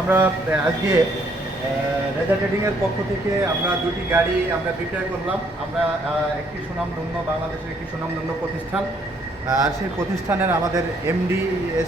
আমরা আজকে রেজা ট্রেডিং এর পক্ষ থেকে আমরা দুটি গাড়ি আমরা বিক্রয় করলাম। আমরা একটি একটি সুনামধন্য বাংলাদেশের একটি সুনামধন্য প্রতিষ্ঠান। আর সেই প্রতিষ্ঠানের আমাদের এমডি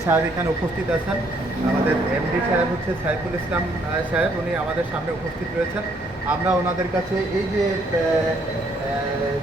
সাহেব এখানে উপস্থিত আছেন। আমাদের এমডি সাহেব হচ্ছে সাইফুল ইসলাম সাহেব উনি আমাদের সামনে উপস্থিত রয়েছেন। আমরা ওনাদের কাছে এই যে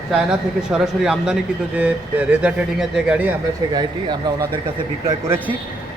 চায়না থেকে সরাসরি আমদানিকৃত যে রেজার ট্রেডিংয়ের যে গাড়ি, আমরা সেই গাড়িটি আমরা ওনাদের কাছে বিক্রয় করেছি।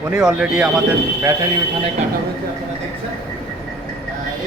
উনি অলরেডি আমাদের ব্যাটারি ওখানে কাটা হয়েছে, আপনারা দেখছেন।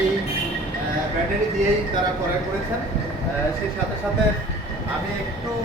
এই ব্যাটারি দিয়েই তারা ক্রয় করেছেন। সেই সাথে সাথে আমি একটু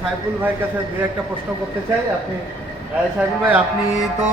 সাইফুল ভাইয়ের কাছে দু একটা প্রশ্ন করতে চাই। আপনি সাইফুল ভাই, আপনি তো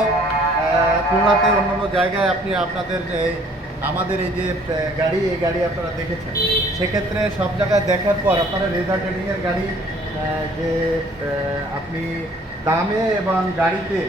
খুলনাতে অন্যান্য জায়গায় আপনি আপনাদের এই, আমাদের এই যে গাড়ি, এই গাড়ি আপনারা দেখেছেন। সেক্ষেত্রে সব জায়গায় দেখার পর আপনারা রেজার ট্রেডিংয়ের গাড়ি যে আপনি দামে এবং গাড়িতে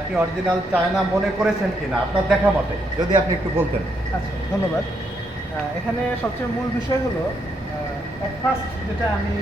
আপনি অরিজিনাল চায়না মনে করেছেন কিনা, আপনার দেখা মতে, যদি আপনি একটু বলতেন। আচ্ছা ধন্যবাদ। এখানে সবচেয়ে মূল বিষয় হলো ফার্স্ট যেটা আমি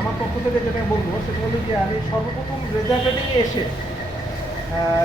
আমার পক্ষ থেকে যেটা বলব সেটা হলো যে আমি সর্বপ্রথম রেজাল্ট রেটিংয়ে এসে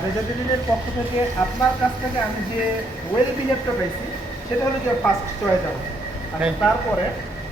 রেজাল্ট রেটিংয়ের পক্ষ থেকে আপনার কাছ থেকে আমি যে ওয়েল বিহেভটা পাইছি সেটা হলো যে ফার্স্ট চয়েস আমার। আর তারপরে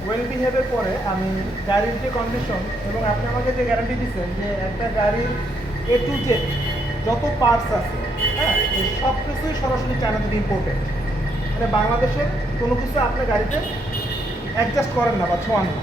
ওয়েল বিহেভের পরে আমি গাড়ির যে কন্ডিশন এবং আপনি আমাকে যে গ্যারান্টি দিচ্ছেন যে একটা গাড়ির এ টু জেড যত পার্টস আছে হ্যাঁ এই সব কিছুই সরাসরি চায়না থেকে ইম্পোর্টেড মানে বাংলাদেশে কোনো কিছু আপনার গাড়িতে অ্যাডজাস্ট করেন না বা ছোঁয়ান না।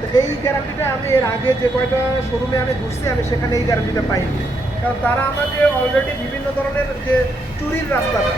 তো এই গ্যারান্টিটা আমি এর আগে যে কয়টা শোরুমে আমি ঘুরছি, আমি সেখানে এই গ্যারান্টিটা পাইনি। কারণ তারা আমাকে অলরেডি বিভিন্ন ধরনের যে চুরির রাস্তাটা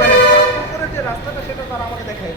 মানে যে রাস্তাটা, সেটা তারা আমাকে দেখাই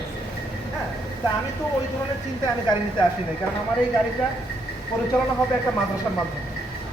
হ্যাঁ? তা আমি তো ওই ধরনের চিন্তায় আমি গাড়ি নিতে আসি নাই, কারণ আমার এই গাড়িটা পরিচালনা হবে একটা মাদ্রাসার মাধ্যমে।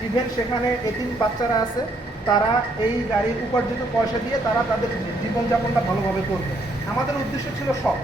ইভেন সেখানে এতিম বাচ্চারা আছে, তারা এই গাড়ির উপার্জিত পয়সা দিয়ে তারা তাদের জীবনযাপনটা ভালোভাবে করবে। আমাদের উদ্দেশ্য ছিল সৎ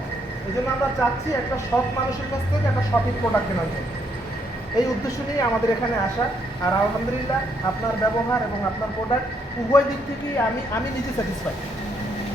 এই জন্য আমরা চাচ্ছি একটা সৎ মানুষের কাছ থেকে একটা সঠিক প্রোডাক্ট কেনার জন্য। এই উদ্দেশ্য নিয়ে আমাদের এখানে আসা। আর আলহামদুলিল্লাহ, আপনার ব্যবহার এবং আপনার প্রোডাক্ট উভয় দিক থেকেই আমি আমি নিজে স্যাটিসফাই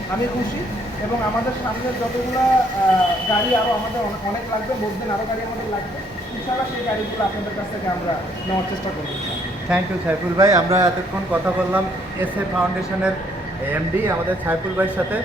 আমি খুশি এবং আমাদের সামনের যতগুলো গাড়ি আরও আমাদের অনেক- লাগবে বলবেন আরও গাড়ি আমাদের লাগবে। ইনশাআল্লাহ সেই গাড়িগুলো আপনাদের কাছ থেকে আমরা নেওয়ার চেষ্টা করব। থ্যাংক ইউ সাইফুল ভাই। আমরা এতক্ষণ কথা বললাম এস এ ফাউন্ডেশনের এমডি আমাদের সাইফুল ভাইয়ের সাথে।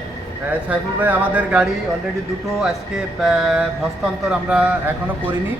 সাইফুল ভাই আমাদের গাড়ি অলরেডি দুটো আজকে হস্তান্তর আমরা এখনও করিনি।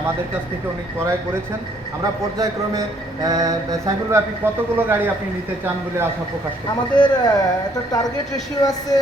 আমাদের কাছ থেকে উনি ক্রয় করেছেন। আমরা পর্যায়ক্রমে সাইফুল ভাই আপনি কতগুলো গাড়ি আপনি নিতে চান বলে আশা প্রকাশ করেন আমাদের একটা টার্গেট রেশিও আছে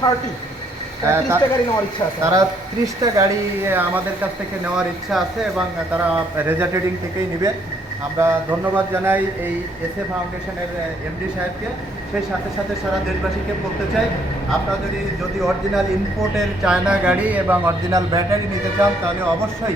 থার্টি গাড়ি নেওয়ার ইচ্ছা তারা ত্রিশটা গাড়ি আমাদের কাছ থেকে নেওয়ার ইচ্ছা আছে এবং তারা রেজা ট্রেডিং থেকেই নেবে। আমরা ধন্যবাদ জানাই এই এস এ ফাউন্ডেশনের এমডি সাহেবকে। সেই সাথে সাথে সারা দেশবাসীকে বলতে চাই, আপনারা যদি যদি অরিজিনাল ইম্পোর্টের চায়না গাড়ি এবং অরিজিনাল ব্যাটারি নিতে চান, তাহলে অবশ্যই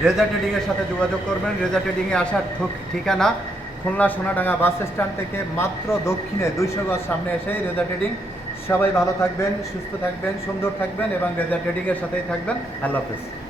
রেজা ট্রেডিংয়ের সাথে যোগাযোগ করবেন। রেজা ট্রেডিংয়ে আসার ঠুক- ঠিকানা খুলনা সোনাডাঙ্গা বাস স্ট্যান্ড থেকে মাত্র দক্ষিণে দুইশো গজ সামনে এসেই রেজা ট্রেডিং সবাই ভালো থাকবেন, সুস্থ থাকবেন, সুন্দর থাকবেন এবং রেজা ট্রেডিংয়ের সাথেই থাকবেন। আল্লাহ হাফেজ।